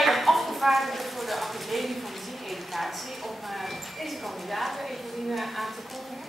ik als afgevaardigde voor de Academie van Muziekeducatie om uh, deze kandidaten Eveline aan te kondigen.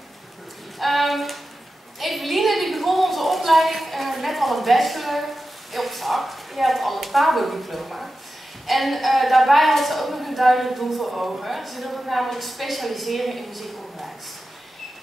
Um, Eveline die begon onze opleiding uh, met al een bachelor op zak. Je had al een PABO-diploma. En uh, daarbij had ze ook nog een duidelijk doel voor ogen. Ze wilde namelijk specialiseren in muziekonderwijs.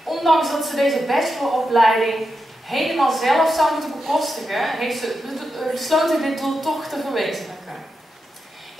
Ondanks dat ze deze bacheloropleiding helemaal zelf zou moeten bekostigen, heeft ze besloten dit doel toch te verwezenlijken.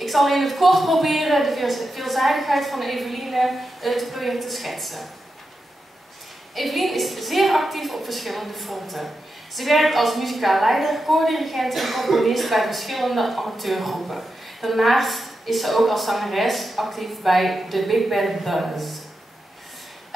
Ik zal in het kort proberen de veelzijdigheid van Eveline eh, te proberen te schetsen. Eveline is zeer actief op verschillende fronten. Ze werkt als muzikaal leider, co-dirigent en componist bij verschillende amateurgroepen. Daarnaast is ze ook als zangeres actief bij de Big Band Buzz.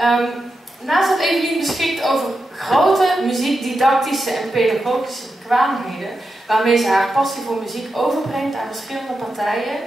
Um, naast dat Evelien beschikt over grote muziekdidactische en pedagogische bekwaamheden, waarmee ze haar passie voor muziek overbrengt aan verschillende partijen,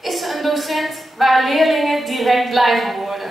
is ze een docent waar leerlingen direct blij van worden.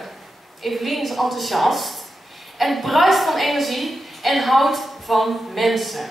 Evelien is enthousiast en bruist van energie en houdt van mensen.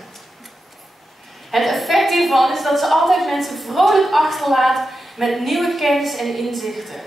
Het effect hiervan is dat ze altijd mensen vrolijk achterlaat met nieuwe kennis en inzichten.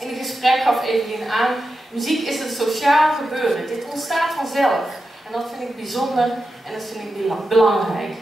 In een gesprek gaf Evelien aan, muziek is een sociaal gebeuren. Dit ontstaat vanzelf. En dat vind ik bijzonder en dat vind ik belangrijk.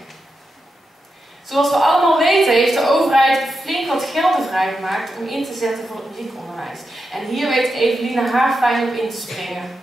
Zoals we allemaal weten heeft de overheid flink wat gelden vrijgemaakt om in te zetten voor het muziekonderwijs. En hier weet Eveline haar fijn op in te springen.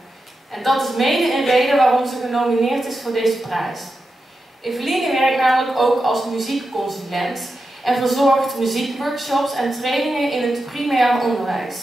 En dat is mede een reden waarom ze genomineerd is voor deze prijs. Eveline werkt namelijk ook als muziekconsulent en verzorgt muziekworkshops en trainingen in het primair onderwijs.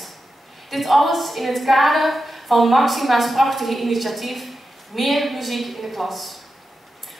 Dit alles in het kader van Maxima's prachtige initiatief Meer muziek in de klas.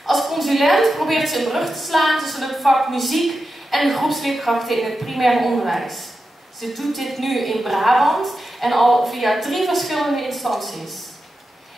Als consulent probeert ze een brug te slaan tussen het vak muziek en de groepsleerkrachten in het primair onderwijs. Ze doet dit nu in Brabant en al via drie verschillende instanties.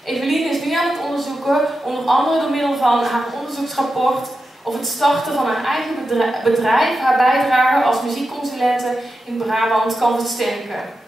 Eveline is nu aan het onderzoeken, onder andere door middel van haar onderzoeksrapport, of het starten van haar eigen bedrijf haar bijdrage als muziekconsulente in Brabant kan versterken.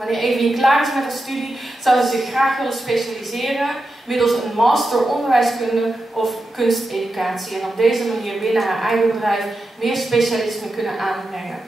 Wanneer Evelien klaar is met haar studie, zou ze zich graag willen specialiseren middels een master onderwijskunde of kunsteducatie en op deze manier binnen haar eigen bedrijf meer specialisme kunnen aanbrengen.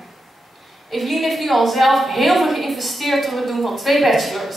Evelien heeft nu al zelf heel veel geïnvesteerd door het doen van twee bachelors.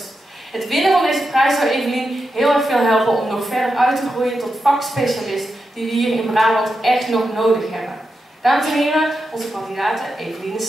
Het winnen van deze prijs zou Evelien heel erg veel helpen om nog verder uit te groeien tot vakspecialist die we hier in Brabant echt nog nodig hebben. Dames en heren, onze kandidaten Eveline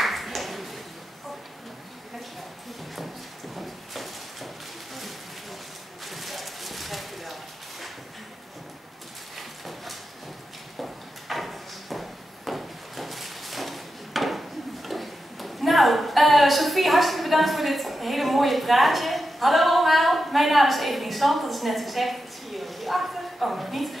Sant. dat is net gezegd. Dat zie je hierachter. Oh, nog niet.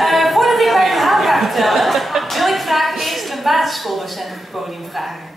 Uh, voordat ik mijn verhaal ga vertellen, wil ik graag eerst een basisschooldocent op het podium vragen.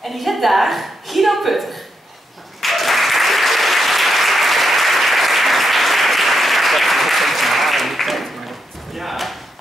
En die zit daar, Guido Putter. Ja,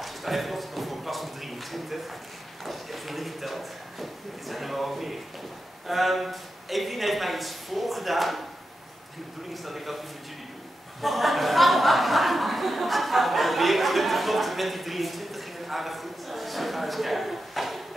ik sta even op voor klas van 23. Ik heb nog niet geteld. Dit zijn er wel wat meer. Um, Evelien heeft mij iets voorgedaan de bedoeling is dat ik dat niet met jullie doe. Weer terug te kloppen met die 23 ging het aardig goed. Dus we gaan eens kijken.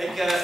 Ik uh,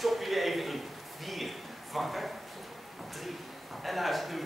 chop jullie even in vier vakken. Drie. En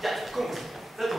daar is nummer vier. Nee,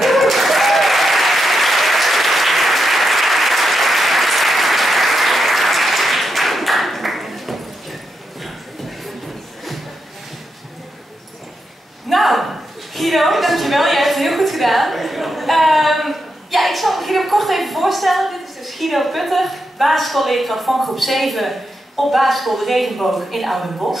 voorstellen. Dit is dus Guido Putter, basisschoolleerkracht van groep 7 op basisschool De Regenboog in Oudenbos.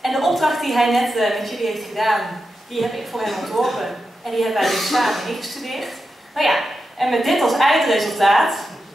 En de opdracht die hij net uh, met jullie heeft gedaan, die heb ik voor hem ontworpen. En die hebben wij dus samen ingestudeerd. Nou ja, en met dit als eindresultaat,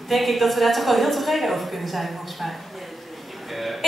denk ik dat we daar toch wel heel tevreden over kunnen zijn, volgens mij.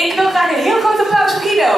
Ik wil graag een heel groot applaus voor Guido.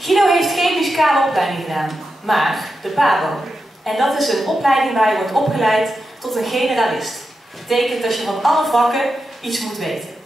Guido heeft geen muzikale opleiding gedaan, maar de PABO. En dat is een opleiding waar je wordt opgeleid tot een generalist. Dat betekent dat je van alle vakken iets moet weten.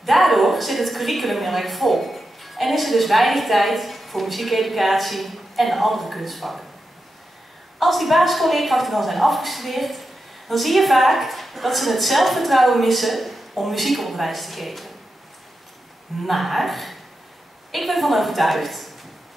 Daardoor zit het curriculum heel erg vol. En is er dus weinig tijd voor muziekeducatie en de andere kunstvakken. Als die basisschoolleerkrachten dan zijn afgestudeerd, dan zie je vaak dat ze het zelfvertrouwen missen om muziekonderwijs te geven. Maar ik ben van overtuigd,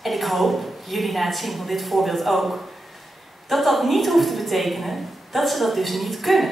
en ik hoop, jullie na het zien van dit voorbeeld ook, dat dat niet hoeft te betekenen dat ze dat dus niet kunnen.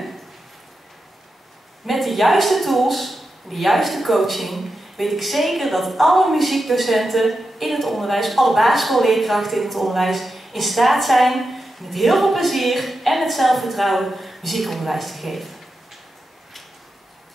Met de juiste tools, de juiste coaching, weet ik zeker dat alle muziekdocenten in het onderwijs, alle basisschoolleerkrachten in het onderwijs, in staat zijn met heel veel plezier en met zelfvertrouwen muziekonderwijs te geven.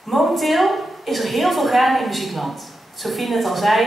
Momenteel is er heel veel gaande in muziekland. Sophie net al zei,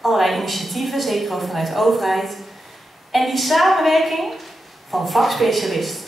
allerlei initiatieven, zeker ook vanuit de overheid. En die samenwerking van vakspecialist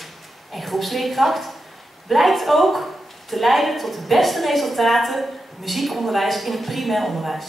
en groepsleerkracht blijkt ook te leiden tot de beste resultaten muziekonderwijs in het primair onderwijs.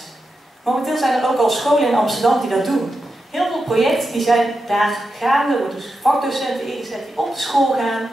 Momenteel zijn er ook al scholen in Amsterdam die dat doen. Heel veel projecten die zijn daar gaande, worden dus vakdocenten ingezet die op de school gaan.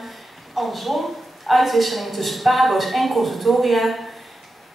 Andersom, uitwisseling tussen pabo's en consultoria.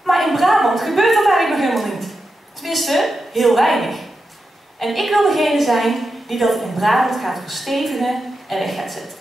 Maar in Brabant gebeurt dat eigenlijk nog helemaal niet. Tenminste, heel weinig. En ik wil degene zijn die dat in Brabant gaat verstevigen en weg gaat zetten.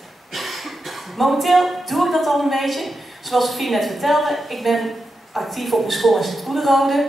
Momenteel doe ik dat al een beetje. Zoals Sofie net vertelde, ik ben actief op een school in Sint-Goederode.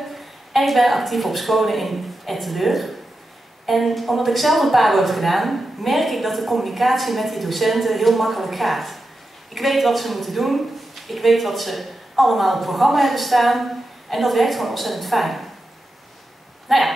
En ik ben actief op scholen in Etteleur. En omdat ik zelf een paar heb gedaan, merk ik dat de communicatie met die docenten heel makkelijk gaat. Ik weet wat ze moeten doen, ik weet wat ze allemaal op programma hebben staan en dat werkt gewoon ontzettend fijn. Nou ja,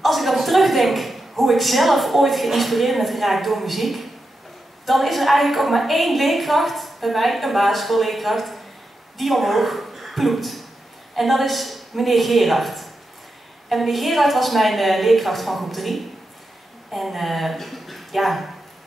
als ik dan terugdenk hoe ik zelf ooit geïnspireerd ben geraakt door muziek, dan is er eigenlijk ook maar één leerkracht bij mij, een basisschoolleerkracht, die omhoog ploept. En dat is meneer Gerard. En meneer Gerard was mijn uh, leerkracht van groep 3. En uh, ja,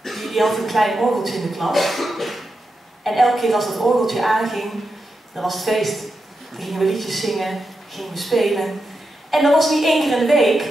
die, die, had een klein orgeltje in de klas. En elke keer als dat orgeltje aanging, dan was het feest. Dan gingen we liedjes zingen, gingen we spelen. En dat was niet één keer in de week,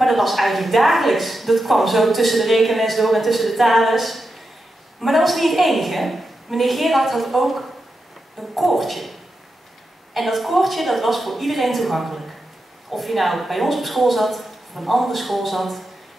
maar dat was eigenlijk dagelijks. Dat kwam zo tussen de rekenles door en tussen de talens. Maar dat was niet het enige. Meneer Gerard had ook een koortje. En dat koortje dat was voor iedereen toegankelijk. Of je nou bij ons op school zat, of een andere school zat,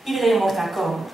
iedereen mocht daar komen.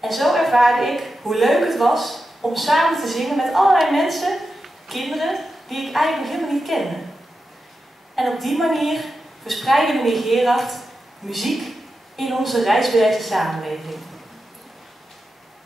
En zo ervaarde ik hoe leuk het was om samen te zingen met allerlei mensen, kinderen, die ik eigenlijk helemaal niet kende. En op die manier verspreidde meneer Gerard muziek in onze reisbewijze samenleving.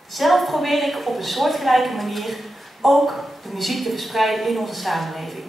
Zelf probeer ik op een soortgelijke manier ook de muziek te verspreiden in onze samenleving.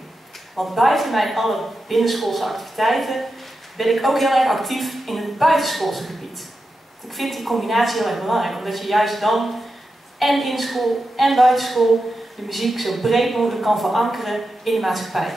Want buiten mijn alle binnenschoolse activiteiten ben ik ook heel erg actief in het buitenschoolse gebied. Ik vind die combinatie heel erg belangrijk, omdat je juist dan en in school en buitenschool de muziek zo breed mogelijk kan verankeren in de maatschappij.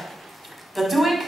Dat doe ik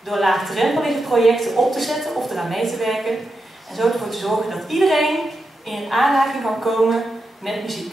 door laagdrempelige projecten op te zetten of eraan mee te werken en zo ervoor te zorgen dat iedereen in aanraking kan komen met muziek.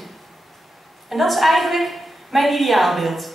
En dat is eigenlijk mijn ideaalbeeld.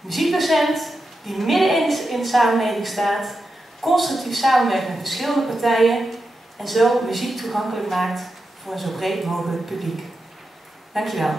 Muziekdocent die midden in de, in de samenleving staat, constructief samenwerkt met verschillende partijen en zo muziek toegankelijk maakt voor een zo breed mogelijk publiek. Dankjewel.